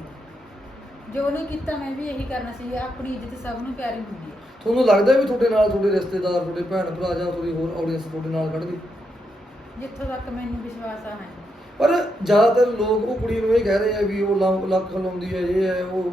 ਜੋ ਉਹਨੇ ਕੀਤਾ ਮੈਂ ਵੀ ਇਹੀ ਕਰਨਾ ਸੀ। ਆਪਣੀ ਇੱਜ਼ਤ ਸਭ ਨੂੰ ਪਿਆਰੀ ਹੁੰਦੀ ਹੈ। ਤੁਹਾਨੂੰ ਲੱਗਦਾ ਵੀ ਤੁਹਾਡੇ ਨਾਲ ਤੁਹਾਡੇ ਰਿਸ਼ਤੇਦਾਰ ਤੁਹਾਡੇ ਭੈਣ ਭਰਾ ਜਾਂ ਤੁਹਾਡੀ ਹੋਰ ਆਡੀਅנס ਤੁਹਾਡੇ ਨਾਲ ਖੜਦੀ ਜਿੱਥੋਂ ਤੱਕ ਮੈਨੂੰ ਵਿਸ਼ਵਾਸ ਆ ਹੈ ਪਰ ਜ਼ਿਆਦਾਤਰ ਲੋਕ ਉਹ ਕੁੜੀ ਨੂੰ ਇਹ ਕਹਿ ਰਹੇ ਆ ਵੀ ਉਹ ਲਾ- ਲੱਖ ਲਾਉਂਦੀ ਹੈ ਇਹ ਹੈ ਉਹ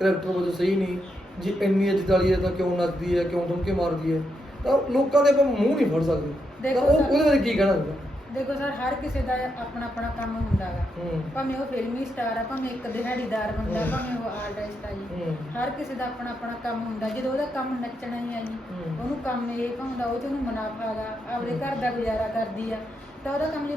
ਕਰੈਕਟਰ ਵਜੋਂ ਸਹੀ ਨਹੀਂ। ਜੇ ਇੰਨੀ ਇੱਜ਼ਤ ਵਾਲੀ ਹੈ ਤਾਂ ਕਿਉਂ ਨੱਚਦੀ ਹੈ ਕਿਉਂ ਧਮਕੇ ਮਾਰਦੀ ਹੈ ਤਾਂ ਲੋਕਾਂ ਦੇ ਆਪਾਂ ਮੂੰਹ ਨਹੀਂ ਫੜ ਸਕਦੇ। ਤਾਂ ਉਹ ਉਹਦੇ ਬਾਰੇ ਕੀ ਕਹਿਣਾ ਹੁੰਦਾ ਦੇਖੋ ਸਰ ਹਰ ਕਿਸੇ ਦਾ ਆਪਣਾ ਆਪਣਾ ਕੰਮ ਹੁੰਦਾ ਗਾ। ਹੂੰ। ਭਾਵੇਂ ਉਹ ਫਿਲਮੀ ਸਟਾਰ ਆ ਭਾਵੇਂ ਇੱਕ ਦਿਹਾੜੀਦਾਰ ਬੰਦਾ। ਭਾਵੇਂ ਉਹ ਆਰਟਿਸਟ ਆ ਜੀ। ਹਰ ਕਿਸੇ ਦਾ ਆਪਣਾ ਆਪਣਾ ਕੰਮ ਹੁੰਦਾ। ਜਦੋਂ ਉਹਦਾ ਕੰਮ ਨੱਚਣਾ ਹੀ ਆ ਜੀ। ਉਹਨੂੰ ਕੰਮ ਇਹ ਭਾਉਂਦਾ ਉਹ ਚ ਉਹਨੂੰ ਮੁਨਾਫਾ ਗਾ। ਆਪਦੇ ਘਰ ਦਾ ਗੁਜ਼ਾਰਾ ਕਰਦੀ ਆ। ਤਾਂ ਉਹਦਾ ਕੰਮ ਜੇ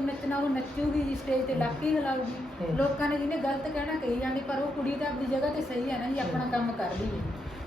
ਨੱਚਣਾ ਉਹ ਨੱਚੂਗੀ ਜੀ ਸਟੇਜ ਤੇ ਲੱਕ ਹੀ ਹਿਲਾਊਗੀ। ਲੋਕਾਂ ਨੇ ਜਿਹਨੇ ਗਲਤ ਕਹਿਣਾ ਕਹੀ ਜਾਂਦੇ ਪਰ ਉਹ ਕੁੜੀ ਤਾਂ ਆਪਣੀ ਜਗ੍ਹਾ ਤੇ ਸਹੀ ਹੈ ਨਾ ਜੀ ਆਪਣਾ ਕੰਮ ਕਰ ਰਹੀ ਹੈ।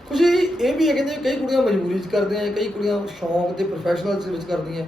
ਖੁਸ਼ੀ ਇਹ ਵੀ ਹੈ ਕਹਿੰਦੇ ਕਈ ਕੁੜੀਆਂ ਮਜਬੂਰੀ 'ਚ ਕਰਦੀਆਂ ਕਈ ਕੁੜੀਆਂ ਸ਼ੌਂਕ ਤੇ ਪ੍ਰੋਫੈਸ਼ਨਲ ਦੇ ਵਿੱਚ ਕਰਦੀਆਂ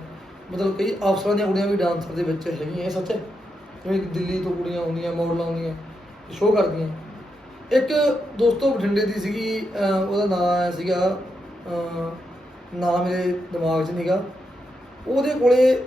ਮਤਲਬ ਕਈ ਅਫਸਰਾਂ ਦੀਆਂ ਕੁੜੀਆਂ ਵੀ ਡਾਂਸਰ ਦੇ ਵਿੱਚ ਹੈਗੀਆਂ ਇਹ ਸੱਚ ਹੈ? ਜਿਵੇਂ ਦਿੱਲੀ ਤੋਂ ਕੁੜੀਆਂ ਆਉਂਦੀਆਂ ਮਾਡਲ ਆਉਂਦੀਆਂ ਸ਼ੋਅ ਕਰਦੀਆਂ। ਇੱਕ ਦੋਸਤੋ ਬਠਿੰਡੇ ਦੀ ਸੀਗੀ ਉਹਦਾ ਨਾਮ ਸੀਗਾ ਨਾਮ ਮੇਰੇ ਦਿਮਾਗ 'ਚ ਨਹੀਂਗਾ ਉਹਦੇ ਕੋਲੇ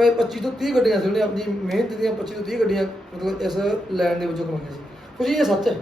ਪ- 25 ਤੋਂ 30 ਗੱਡੀਆਂ ਸੀ ਉਹਨੇ ਆਪਣੀ ਮਿਹਨਤ ਦੀਆਂ 25 ਤੋਂ 30 ਗੱਡੀਆਂ ਮਤਲਬ ਇਸ ਲੈਂਡ ਦੇ ਵਿੱਚੋਂ ਕਮਾਈਆਂ ਸੀ। ਖੁਸ਼ੀ ਇਹ ਸੱਚ ਹੈ।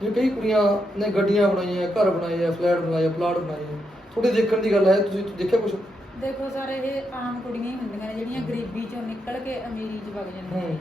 ਜਿਵੇਂ ਕਈ ਕੁੜੀਆਂ ਨੇ ਗੱਡੀਆਂ ਬਣਾਈਆਂ ਘਰ ਬਣਾਏ ਆ ਫਲੈਟ ਬਣਾਏ ਆ ਪਲਾਟ ਬਣਾਏ। ਆ ਤੁਹਾਡੇ ਦੇਖਣ ਦੀ ਗੱਲ ਹੈ ਤੁਸੀਂ ਦੇਖਿਆ ਕੁਝ ਦੇਖੋ ਸਰ ਇਹ ਆਮ ਕੁੜੀਆਂ ਹੀ ਹੁੰਦੀਆਂ ਨੇ ਜਿਹੜੀਆਂ ਗਰੀਬੀ ਚੋਂ ਨਿਕਲ ਕੇ ਅਮੀਰੀ 'ਚ ਵਗ ਜਾਂਦੀਆਂ ਨੇ।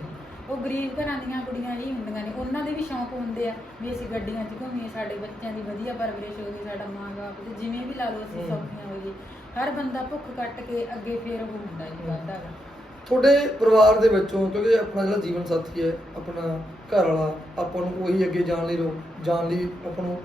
ਉਹ ਗਰੀਬ ਘਰਾਂ ਦੀਆਂ ਕੁੜੀਆਂ ਹੀ ਹੁੰਦੀਆਂ ਨੇ। ਉਹਨਾਂ ਦੇ ਵੀ ਸ਼ੌਂਕ ਹੁੰਦੇ ਆ ਵੀ ਅਸੀਂ ਗੱਡੀਆਂ 'ਚ ਘੁੰਮੀਏ ਸਾਡੇ ਬੱਚਿਆਂ ਦੀ ਵਧੀਆ ਪਰਵਰਿਸ਼ ਹੋਵੇ ਸਾਡਾ ਮਾਂ-ਬਾਪ ਤੇ ਜਿਵੇਂ ਵੀ ਲਾ ਲਓ ਅਸੀਂ। ਸੌਖੀਆਂ ਹੋਈਏ ਹਰ ਬੰਦਾ ਭੁੱਖ ਕੱਟ ਕੇ ਅੱਗੇ ਫੇਰ ਉਹ ਹੁੰਦਾ ਜੀ ਵਾਧਾ ਗਾ ਤੁਹਾਡੇ ਪਰਿਵਾਰ ਦੇ ਵਿੱਚੋਂ ਕਿਉਂਕਿ ਆਪਣਾ ਜਿਹੜਾ ਜੀਵਨ ਸਾਥੀ ਹੈ ਆਪਣਾ ਘਰ ਵਾਲਾ ਆਪਾਂ ਨੂੰ ਉਹੀ ਅੱਗੇ ਜਾਣ ਲਈ ਰੋ ਜਾਣ ਲਈ ਆਪਾਂ ਨੂੰ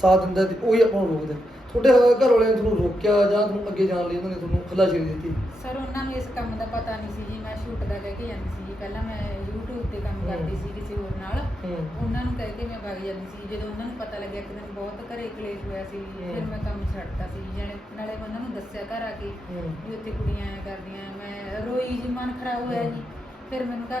ਸਾਥ ਦਿੰਦਾ ਤੇ ਉਹੀ ਆਪਾਂ ਨੂੰ ਰੋਕਦਾ। ਤੁਹਾਡੇ ਘਰ ਵਾਲਿਆਂ ਨੇ ਤੁਹਾਨੂੰ ਰੋਕਿਆ ਜਾਂ ਤੁਹਾਨੂੰ ਅੱਗੇ ਜਾਣ ਲਈ ਉਹਨਾਂ ਨੇ ਤੁਹਾਨੂੰ ਖੁੱਲਾਸ਼ੇਰੀ ਦਿੱਤੀ? ਸਰ ਉਹਨਾਂ ਨੂੰ ਇਸ ਕੰਮ ਦਾ ਪਤਾ ਨਹੀਂ ਸੀ ਜੀ ਮੈਂ ਸ਼ੂਟ ਦਾ ਕਹਿ ਕੇ ਜਾਂਦੀ ਸੀ। ਪਹਿਲਾਂ ਮੈਂ YouTube ਤੇ ਕੰਮ। ਕਰਦੀ ਸੀ ਕਿਸੇ ਹੋਰ ਨਾਲ। ਹੂੰ। ਉਹਨਾਂ ਨੂੰ ਕਹਿ ਕੇ ਮੈਂ ਵਗ ਜਾਂਦੀ ਸੀ। ਜਦੋਂ ਉਹਨਾਂ ਨੂੰ ਪਤਾ ਲੱਗਿਆ ਕਿ ਦਿਨ ਬਹੁਤ ਘਰੇ ਕਲੇਸ਼ ਹੋਇਆ ਸੀ ਫਿਰ। ਮੈਂ ਕੰਮ ਛੱਡਤਾ ਸੀ। ਜਾਣੇ ਨਾਲੇ ਮੈਂ ਉਹਨਾਂ ਨੂੰ ਦੱਸਿਆ ਘਰ ਆ ਕੇ ਹੂੰ। ਵੀ ਉੱਥੇ ਕੁੜੀਆਂ ਐਂ ਕਰਦੀਆਂ। ਮੈਂ ਰੋਈ ਜੀ ਮਨ ਖਰਾਬ ਹੋਇਆ ਜੀ। ਫਿਰ ਮੈਨੂੰ ਘਰ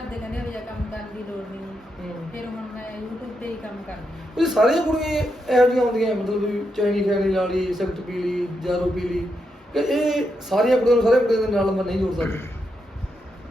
ਦੇ ਕਹਿੰਦੇ ਵੀ ਕੰਮ ਕਰਨ ਦੀ ਲੋੜ ਨਹੀਂ ਹੂੰ। ਫਿਰ ਹੁਣ ਮੈਂ YouTube ਤੇ ਹੀ ਕੰਮ ਕਰਦੀ ਹਾਂ। ਉਹ ਸਾਰੀਆਂ ਕੁੜੀਆਂ ਇਹੋ ਜਿਹੀਆਂ ਆਉਂਦੀਆਂ ਮਤਲਬ ਵੀ ਚੈਨੀ ਖੈਣੀ ਵਾਲੀ ਸਖਤ ਪੀਲੀ ਦਾਰੂ ਪੀਲੀ ਕਿ ਇਹ ਸਾਰੀਆਂ ਕੁੜੀਆਂ ਨੂੰ ਸਾਰੇ ਕੁੜੀਆਂ ਦੇ ਨਾਲ ਮੈਂ ਨਹੀਂ ਜੋੜ ਸਕਦਾ।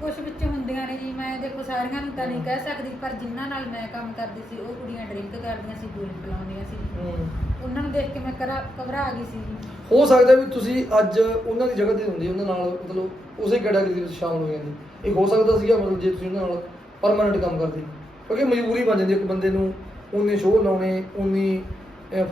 ਕੁਝ ਵਿੱਚ ਹੁੰਦੀਆਂ ਨੇ ਜੀ ਮੈਂ ਦੇਖੋ ਸਾਰੀਆਂ ਨੂੰ ਤਾਂ ਨਹੀਂ ਕਹਿ ਸਕਦੀ ਪਰ ਜਿਨ੍ਹਾਂ ਨਾਲ ਮੈਂ ਕੰਮ ਕਰਦੀ ਸੀ ਉਹ ਕੁੜੀਆਂ ਡਰਿੰਕ ਕਰਦੀਆਂ ਸੀ ਗੋਲੀ ਪਿਲਾਉਂਦੀਆਂ ਸੀ। ਹੂੰ। ਉਹਨਾਂ ਨੂੰ ਦੇਖ ਕੇ ਮੈਂ ਕਰਾ ਘਬਰਾ ਗਈ ਸੀ। ਜੀ ਹੋ ਸਕਦਾ ਵੀ ਤੁਸੀਂ ਅੱਜ ਉਹਨਾਂ ਦੀ ਜਗ੍ਹਾ ਤੇ ਹੁੰਦੇ ਉਹਨਾਂ ਨਾਲ ਮਤਲਬ ਉਸੇ ਕੈਟਾਗਰੀ ਦੇ ਵਿੱਚ ਸ਼ਾਮਲ ਹੋ ਜਾਂਦੇ। ਇਹ ਹੋ ਸਕਦਾ ਸੀਗਾ ਮਤਲਬ ਜੇ ਤੁਸੀਂ ਉਹਨਾਂ ਨਾਲ ਪਰਮਾਨੈਂਟ ਕੰਮ ਕਰਦੇ। ਕਿਉਂਕਿ ਮਜਬੂਰੀ ਬਣ ਜਾਂਦੀ ਹੈ ਇੱਕ ਬੰਦੇ ਨੂੰ ਉਨੇ ਸ਼ੋਅ ਲਾਉਣੇ ਉਨੀ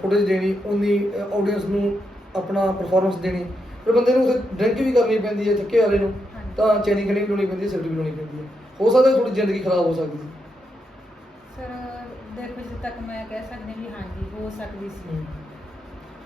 ਫੁਟੇਜ ਦੇਣੀ ਉਨੀ ਆਡੀਅנס ਨੂੰ ਆਪਣਾ ਪਰਫਾਰਮੈਂਸ ਦੇਣੀ। ਫਿਰ ਬੰਦੇ ਨੂੰ ਉੱਥੇ ਡਰਿੰਕ ਵੀ ਕਰਨੀ ਪੈਂਦੀ ਹੈ ਥੱਕੇ ਵਾਲੇ ਨੂੰ। ਤਾਂ ਚੈਨੀ ਖਣੀ ਵੀ ਲਾਉਣੀ ਪੈਂਦੀ ਹੈ ਸਿਗਰਟ ਵੀ ਲਾਉਣੀ ਪੈਂਦੀ ਹੈ। ਹੋ ਸਕਦਾ ਤੁਹਾਡੀ ਜ਼ਿੰਦਗੀ ਖਰਾਬ ਹੋ ਸਕਦੀ ਸਰ ਦੇਖੋ ਜਿੱਦ ਤੱਕ ਮੈਂ ਕਹਿ ਸਕਦੀ ਵੀ ਹਾਂਜੀ ਹੋ ਸਕਦੀ ਸੀ। ਹੈ।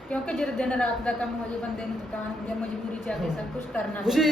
ਕਿਉਂਕਿ ਜਦੋਂ ਦਿਨ ਰਾਤ ਦਾ ਕੰਮ ਹੋ ਜੇ ਬੰਦੇ ਨੂੰ ਦੁਕਾਨ ਜਾਂ ਮਜਬੂਰੀ ਚ ਆ ਕੇ ਸਭ ਕੁਝ ਕਰਨਾ ਤੁਸੀਂ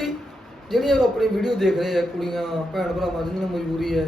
ਜਿਹੜੀਆਂ ਆਪਣੀ ਵੀਡੀਓ ਦੇਖ ਰਹੇ ਆ ਕੁੜੀਆਂ ਭੈਣ ਭਰਾਵਾਂ ਜਿਨ੍ਹਾਂ ਨੂੰ ਮਜਬੂਰੀ ਹੈ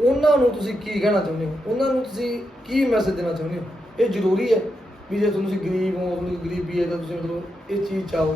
ਉਹਨਾਂ ਨੂੰ ਤੁਸੀਂ ਕੀ ਕਹਿਣਾ ਚਾਹੁੰਦੇ ਹੋ? ਉਹਨਾਂ ਨੂੰ ਤੁਸੀਂ ਕੀ ਮੈਸੇਜ ਦੇਣਾ ਚਾਹੁੰਦੇ ਹੋ? ਇਹ ਜ਼ਰੂਰੀ ਹੈ ਵੀ ਜੇ ਤੁਹਾਨੂੰ ਤੁਸੀਂ ਗਰੀਬ ਹੋ ਤੁਹਾਨੂੰ ਗਰੀਬੀ ਹੈ ਤਾਂ ਤੁਸੀਂ ਮਤਲਬ ਇਹ ਚੀਜ਼ ਚਾਹੋ।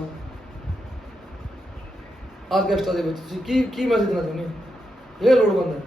ਆਰਕੈਸਟਰਾ ਦੇ ਵਿੱਚ। ਤੁਸੀਂ ਕੀ ਕੀ ਮੈਸੇਜ ਦੇਣਾ ਚਾਹੁੰਦੇ ਹੋ? ਇਹ ਲੋੜਵੰਦ ਹੈ।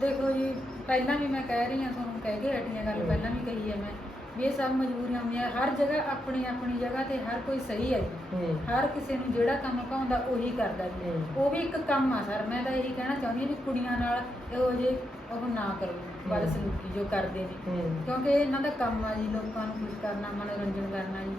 ਦੇਖੋ ਜੀ ਪਹਿਲਾਂ ਵੀ ਮੈਂ ਕਹਿ ਰਹੀ ਹਾਂ ਤੁਹਾਨੂੰ ਕਹਿ ਕੇ ਹਟੀਆਂ ਗੱਲ। ਪਹਿਲਾਂ ਵੀ ਕਹੀ ਹੈ ਮੈਂ ਵੀ ਇਹ ਸਭ ਮਜਬੂਰੀਆਂ ਹੁੰਦੀਆਂ ਹਰ ਜਗ੍ਹਾ ਆਪਣੀ ਆਪਣੀ ਜਗ੍ਹਾ ਤੇ ਹਰ ਕੋਈ ਸਹੀ ਹੈ ਜੀ। ਹਰ ਕਿਸੇ ਨੂੰ ਜਿਹੜਾ ਕੰਮ ਪਾਉਂਦਾ ਉਹੀ ਕਰਦਾ ਜੀ। ਉਹ ਵੀ ਇੱਕ ਕੰਮ ਆ ਸਰ ਮੈਂ ਤਾਂ ਇਹੀ ਕਹਿਣਾ ਚਾਹੁੰਦੀ ਹਾਂ ਵੀ ਕੁੜੀਆਂ ਨਾਲ ਇਹੋ ਜਿਹੇ ਉਹ ਨਾ ਕਰੋ ਹਮ। ਸਲੂਕੀ ਜੋ ਕਰਦੇ ਨੇ। ਕਿਉਂਕਿ ਇਹਨਾਂ ਦਾ ਕੰਮ ਆ ਜੀ ਲੋਕਾਂ ਨੂੰ ਖੁਸ਼ ਕਰਨਾ ਮਨੋਰੰਜਨ ਕਰਨਾ ਜੀ।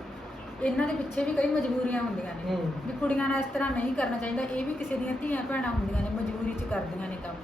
ਇਹਨਾਂ ਦੇ ਪਿੱਛੇ ਵੀ ਕਈ ਮਜਬੂਰੀਆਂ ਹੁੰਦੀਆਂ ਨੇ। ਹੂੰ। ਵੀ ਕੁੜੀਆਂ ਨਾਲ ਇਸ ਤਰ੍ਹਾਂ ਨਹੀਂ ਕਰਨਾ ਚਾਹੀਦਾ ਇਹ ਵੀ ਕਿਸੇ ਦੀਆਂ ਧੀਆਂ ਭੈਣਾਂ ਹੁੰਦੀਆਂ ਨੇ ਮਜਬੂਰੀ 'ਚ ਕਰਦੀਆਂ ਨੇ ਕੰਮ।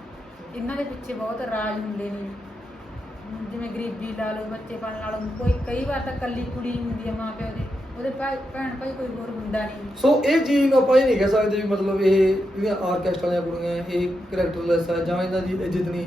ਇਹਨਾਂ ਦੇ ਪਿੱਛੇ ਬਹੁਤ ਰਾਜ ਹੁੰਦੇ ਨੇ। ਜਿਵੇਂ ਗਰੀਬੀ ਲਾ ਲਓ ਬੱਚੇ ਪਾਲਣ ਵਾਲੋਂ ਕੋਈ ਕਈ ਵਾਰ ਤਾਂ ਕੱਲੀ ਕੁੜੀ ਹੁੰਦੀ ਹੈ ਮਾਂ ਪਿਓ ਦੇ ਉਹਦੇ ਭਾਈ ਭੈਣ ਭਾਈ ਕੋਈ ਹੋਰ ਹੁੰਦਾ ਨਹੀਂ। ਸੋ ਇਹ ਚੀਜ਼ ਨੂੰ ਆਪਾਂ ਇਹ ਨਹੀਂ ਕਹਿ ਸਕਦੇ ਵੀ ਮਤਲਬ ਇਹ ਜਿਹੜੀਆਂ ਆਰਕੈਸਟਰਾ ਦੀਆਂ ਕੁੜੀਆਂ ਇਹ ਕਰੈਕਟਰਲੈਸ ਹੈ ਜਾਂ ਇਹਨਾਂ ਦੀ ਇੱਜ਼ਤ ਨਹੀਂ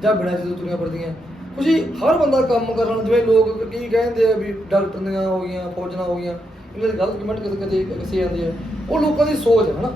ਜਾਂ ਬਿਨਾਂ ਤੋਂ ਤੁਰੀਆਂ ਫਿਰਦੀਆਂ। ਕੁਝ ਹਰ ਬੰਦਾ ਕੰਮ ਕਰਨ ਜਿਵੇਂ ਲੋਕ ਕੀ ਕਹਿੰਦੇ ਆ ਵੀ ਡਾਕਟਰ ਦੀਆਂ ਹੋ ਗਈਆਂ ਫੌਜਣਾ ਹੋ ਗਈਆਂ ਇਹਨਾਂ ਦੇ ਗਲਤ ਕਮੈਂਟ ਕਿਸੇ ਕਦੇ ਕਿਸੇ ਜਾਂਦੇ ਆ ਉਹ ਲੋਕਾਂ ਦੀ ਸੋਚ ਹੈ ਹਨਾ?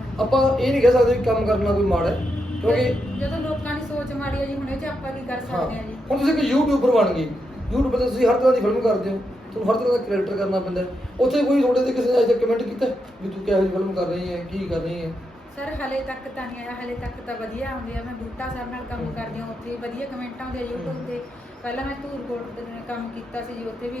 ਆਪਾਂ ਇਹ ਨਹੀਂ ਕਹਿ ਸਕਦੇ ਵੀ ਕੰਮ ਕਰਨਾ ਕੋਈ ਮਾੜਾ ਹੈ ਕਿਉਂਕਿ ਜਦੋਂ ਲੋਕਾਂ ਦੀ ਸੋਚ ਮਾੜੀ ਹੈ ਜੀ ਹੁਣ ਇਹ 'ਚ ਆਪਾਂ ਕੀ ਕਰ ਸਕਦੇ ਹਾਂ ਜੀ? ਹੁਣ ਤੁਸੀਂ ਇੱਕ ਯੂਟਿਊਬਰ ਬਣ ਗਏ। ਯੂਟਿਊਬ ਤੇ ਤੁਸੀਂ ਹਰ ਤਰ੍ਹਾਂ ਦੀ ਫਿਲਮ ਕਰਦੇ ਹੋ। ਤੁਹਾਨੂੰ ਹਰ ਤਰ੍ਹਾਂ ਦਾ ਕੈਰੈਕਟਰ ਕਰਨਾ ਪੈਂਦਾ। ਉੱਥੇ ਕੋਈ ਤੁਹਾਡੇ ਤੇ ਕਿਸੇ ਨੇ ਅਜੇ ਕਮੈਂਟ ਕੀਤਾ? ਵੀ ਤੂੰ ਕਿਹੋ ਜਿਹੀ ਫਿਲਮ ਕਰ ਰਹੀ ਹੈ ਕੀ ਕਰ ਰਹੀ ਹੈ? ਸਰ ਹਲੇ ਤੱਕ ਤਾਂ ਨਹੀਂ ਆਇਆ ਹਲੇ ਤੱਕ ਤਾਂ ਵਧੀਆ ਆਉਂਦੇ ਆ। ਮੈਂ ਬੂਟਾ ਸਰ ਨਾਲ ਕੰਮ ਕਰਦੀ ਹਾਂ ਉੱਥੇ ਵਧੀਆ ਕਮੈਂਟ ਆਉਂਦੇ ਆ YouTube ਤੇ। ਪਹਿਲਾਂ ਮੈਂ ਧੂਰਕੋਟ ਦੇ ਨਾਲ ਕੰਮ ਕੀਤਾ ਸੀ ਜੀ ਉੱਥੇ ਵੀ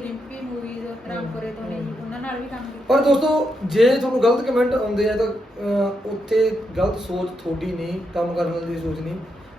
ਰਿੰਪੀ ਮੂਵੀਜ਼ ਰਾਮਪੁਰੇ ਤੋਂ ਨੇ ਜੀ ਉਹਨਾਂ ਨਾਲ ਵੀ ਕੰਮ ਕੀਤਾ। ਪਰ ਦੋਸਤੋ ਜੇ ਤੁਹਾਨੂੰ ਗਲਤ ਕਮੈਂਟ ਆਉਂਦੇ ਆ ਤਾਂ ਅਹ, ਉੱਥੇ ਗਲਤ ਸੋਚ ਤੁਹਾਡੀ ਨਹੀਂ ਕੰਮ ਕਰਨ ਦੀ ਸੋਚ ਨਹੀਂ।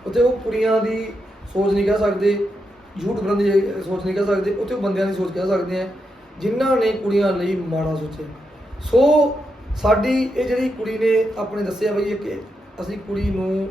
ਉੱਥੇ ਉਹ ਕੁੜੀਆਂ ਦੀ ਸੋਚ ਨਹੀਂ ਕਹਿ ਸਕਦੇ ਯੂਟਿਊਬਰਾਂ ਦੀ ਸੋਚ ਨਹੀਂ ਕਹਿ ਸਕਦੇ ਉੱਥੇ ਉਹ ਬੰਦਿਆਂ ਦੀ ਸੋਚ ਕਹਿ ਸਕਦੇ ਆ ਜਿਨ੍ਹਾਂ ਨੇ ਕੁੜੀਆਂ ਲਈ ਮਾੜਾ ਸੋਚਿਆ। ਸੋ ਸਾਡੀ ਇਹ ਜਿਹੜੀ ਕੁੜੀ ਨੇ ਆਪਣੇ ਦੱਸਿਆ ਬਈ ਇੱਕ ਅਸੀਂ ਕੁੜੀ ਨੂੰ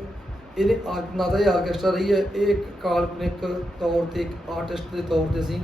ਇਹਨੇ ਨਾ ਤਾਂ ਇਹ ਆਰਕੈਸਟਰਾ ਰਹੀ ਹੈ, ਇਹ ਇੱਕ ਕਾਲਪਨਿਕ ਤੌਰ ਤੇ ਇੱਕ ਆਰਟਿਸਟ ਦੇ ਤੌਰ ਤੇ ਅਸੀਂ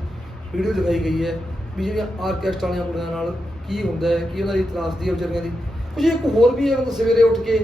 ਵੀਡੀਓ ਦਿਖਾਈ ਗਈ ਹੈ ਵੀ ਜਿਹੜੀਆਂ ਆਰਕੈਸਟਰਾ ਵਾਲੀਆਂ ਕੁੜੀਆਂ ਨਾਲ ਕੀ ਹੁੰਦਾ ਹੈ, ਕੀ ਉਹਨਾਂ ਦੀ ਤਰਾਸਦੀ ਹੈ ਵਿਚਾਰੀਆਂ ਦੀ। ਕੁਝ ਇੱਕ ਹੋਰ ਵੀ ਹੈ, ਮਤਲਬ ਸਵੇਰੇ ਉੱਠ ਕੇ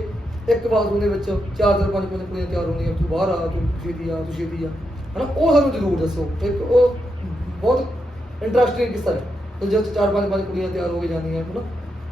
ਇੱਕ ਬਾਥਰੂਮ ਦੇ ਵਿੱਚ ਚਾਰ ਚਾਰ ਪੰਜ ਪੰਜ ਕੁੜੀਆਂ ਤਿਆਰ ਹੁੰਦੀਆਂ, ਤੂੰ ਬਾਹਰ ਆ, ਤੂੰ ਛੇਤੀ ਆ, ਤੂੰ ਛੇਤੀ ਆ। ਹਨਾ, ਉਹ ਸਾਨੂੰ ਜ਼ਰੂਰ ਦੱਸੋ। ਇੱਕ ਉਹ ਬਹੁਤ ਇੰਟਰਸਟਿੰਗ ਕਿੱਸਾ ਹੈ। ਤੇ ਜਦ ਚਾਰ ਪੰਜ ਪੰਜ ਕੁੜੀਆਂ ਤਿਆਰ ਹੋ ਕੇ ਜਾਂਦੀਆਂ, ਹਨਾ?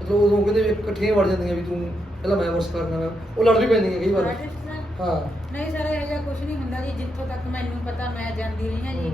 ਮਤਲਬ ਉਦੋਂ ਕਹਿੰਦੇ ਵੀ ਇਕੱਠੀਆਂ ਵੜ ਜਾਂਦੀਆਂ ਵੀ ਤੂੰ ਪਹਿਲਾਂ ਮੈਂ ਵਰਸ ਕਰਨਾ ਵਾ। ਉਹ ਲੜ ਵੀ ਪੈਂਦੀਆਂ ਕਈ ਵਾਰ। Artist ਦਾ? ਹਾਂ। ਨਹੀਂ ਸਰ ਇਹ ਜਿਹਾ ਕੁਝ ਨਹੀਂ ਹੁੰਦਾ ਜੀ ਜਿੱਥੋਂ ਤੱਕ ਮੈਨੂੰ ਪਤਾ ਮੈਂ ਜਾਂਦੀ ਰਹੀ ਹਾਂ ਜੀ।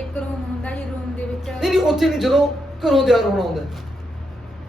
ਇੱਕ ਰੂਮ ਹੁੰਦਾ ਜੀ ਰੂਮ ਦੇ ਵਿੱਚ ਨਹੀਂ ਨਹੀਂ ਉੱਥੇ ਨਹੀਂ ਜਦੋਂ ਘਰੋਂ ਤਿਆਰ ਹੋਣਾ ਹੁੰਦਾ। ਹੈ।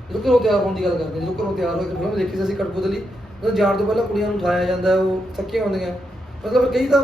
ਜਦੋਂ ਘਰੋਂ ਤਿਆਰ ਹੋਣ ਦੀ ਗੱਲ ਕਰਦੇ ਹਾਂ, ਜਦੋਂ ਘਰੋਂ ਤਿਆਰ ਹੋ ਕੇ ਫਿਲਮ ਦੇਖੀ ਸੀ ਅਸੀਂ ਕਟਪੁਤਲੀ ਜਦੋਂ ਜਾਣ ਤੋਂ ਪਹਿਲਾਂ ਕੁੜੀਆਂ ਨੂੰ ਉਠਾਇਆ ਜਾਂਦਾ ਹੈ, ਉਹ ਥੱਕੀਆਂ ਹੁੰਦੀਆਂ। ਮਤਲਬ ਕਈ ਤਾਂ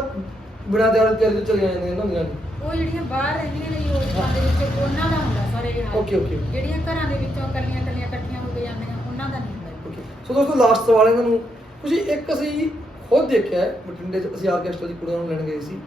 ਬਿਨਾਂ ਤਿਆਰ ਤਿਆਰੀ ਤੋਂ ਚਲੀਆਂ ਜਾਂਦੀਆਂ ਨਾ ਹੁੰਦੀਆਂ ਨੇ। ਉਹ ਜਿਹੜੀਆਂ ਬਾਹਰ ਰਹਿੰਦੀਆਂ ਨੇ ਜੀ ਉਹ ਦੇ ਵਿੱਚ ਉਹਨਾਂ ਦਾ ਹੁੰਦਾ ਸਰ ਇਹ ਹਾਲ। ਜਿਹੜੀਆਂ ਘਰਾਂ ਦੇ ਵਿੱਚੋਂ ਕੱਲੀਆਂ ਕੱਲੀਆਂ ਇਕੱਠੀਆਂ ਹੋ ਕੇ ਜਾਂਦੀਆਂ ਉਹਨਾਂ ਦਾ ਨਹੀਂ ਹੁੰਦਾ ਜੀ। ਓਕੇ ਸੋ ਦੋਸਤੋ ਲਾਸਟ ਸਵਾਲ ਇਹਨਾਂ ਨੂੰ ਕੁਝ ਇੱਕ ਅਸੀਂ ਖੁਦ ਦੇਖਿਆ ਬਠਿੰਡੇ 'ਚ ਅਸੀਂ ਆਰਕੈਸਟਰਾ ਦੀ ਕੁੜੀਆਂ ਨੂੰ ਲੈਣ ਗਏ ਸੀ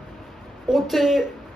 ਉੱਥੇ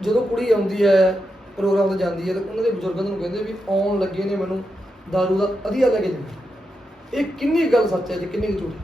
ਜਦੋਂ ਕੁੜੀ ਆਉਂਦੀ ਹੈ ਪ੍ਰੋਗਰਾਮ ਤੇ ਜਾਂਦੀ ਹੈ ਤੇ ਉਹਨਾਂ ਦੇ ਬਜ਼ੁਰਗਾਂ ਨੂੰ ਕਹਿੰਦੇ ਵੀ ਆਉਣ ਲੱਗੇ ਨੇ ਮੈਨੂੰ ਦਾਰੂ ਦਾ ਅਧੀਆ ਲੈ ਕੇ ਦੇ ਇਹ ਕਿੰਨੀ ਗੱਲ ਸੱਚ ਹੈ ਜੀ ਕਿੰਨੀ ਝੂਠ ਹੈ?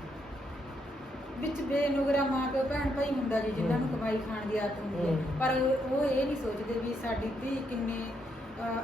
ਵਿੱਚ ਬੇਨੁਗਰਾ ਮਾਂ ਪਿਓ ਭੈਣ ਭਾਈ ਹੁੰਦਾ ਜੀ ਜਿਨ੍ਹਾਂ ਨੂੰ। ਕਮਾਈ ਖਾਣ ਦੀ ਆਦਤ ਹੁੰਦੀ ਹੈ। ਪਰ ਉਹ ਇਹ ਨਹੀਂ ਸੋਚਦੇ ਵੀ ਸਾਡੀ ਧੀ ਕਿੰਨੀ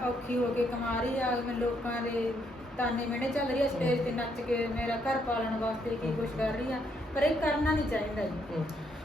ਔਖੀ ਹੋ ਕੇ ਕਮਾ ਰਹੀ ਆ ਮੈਂ ਲੋਕਾਂ ਦੇ ਤਾਨੇ ਮਿਹਣੇ ਚੱਲ ਰਹੀ ਆ, ਸਟੇਜ ਤੇ ਨੱਚ ਕੇ ਮੇਰਾ ਘਰ ਪਾਲਣ ਵਾਸਤੇ ਕੀ ਕੁਝ ਕਰ ਰਹੀ ਆ, ਪਰ ਇਹ ਕਰਨਾ ਨਹੀਂ ਚਾਹੀਦਾ ਜੀ।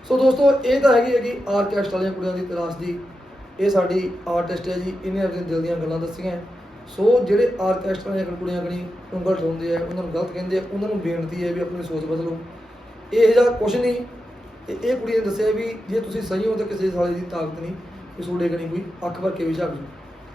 ਸੋ ਦੋਸਤੋ, ਇਹ ਤਾਂ ਹੈਗੀ ਹੈ ਕਿ ਵਾਲੀਆਂ ਕੁੜੀਆਂ ਦੀ ਤਰਾਸ ਦੀ, ਇਹ ਸਾਡੀ ਆਰਟਿਸਟ ਹੈ ਜੀ, ਇਹਨੇ ਆਪਣੇ ਦਿਲ ਦੀਆਂ ਗੱਲਾਂ ਦੱਸੀਆਂ। ਸੋ ਜਿਹੜੇ ਆਰਕੈਸਟ ਵਾਲੀਆਂ ਕੁੜੀਆਂ ਕਣੀ ਉਂਗਲ ਠਾਉਂਦੇ ਆ, ਉਹਨਾਂ ਨੂੰ ਗਲਤ ਕਹਿੰਦੇ ਆ, ਉਹਨਾਂ ਨੂੰ ਬੇਨਤੀ ਹੈ ਵੀ ਆਪਣੀ ਸੋਚ ਬਦਲੋ। ਇਹ ਜਿਹਾ ਕੁਝ ਨਹੀਂ, ਤੇ ਇਹ ਕੁੜੀ ਨੇ ਦੱਸਿਆ ਵੀ ਜੇ ਤੁਸੀਂ ਸਹੀ ਹੋ ਤਾਂ ਕਿਸੇ ਸਾਲੇ ਦੀ ਤਾਕਤ ਨਹੀਂ, ਕਿ ਤੁਹਾਡੇ ਕਣੀ ਕੋਈ ਅੱਖ ਭਰ ਕੇ ਵੀ ਝਾਕ। ਜੂ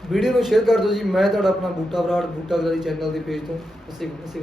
ਵੀਡੀਓ ਨੂੰ ਸ਼ੇਅਰ ਕਰ ਦਿਓ ਜੀ। ਮੈਂ ਤੁਹਾਡਾ ਆਪਣਾ ਬੂਟਾ ਬਰਾੜ ਬੂਟਾ ਗਰਾਰੀ ਚੈਨਲ ਦੇ ਪੇਜ ਤੋਂ। ਅਸੀਂ ਅਸੀਂ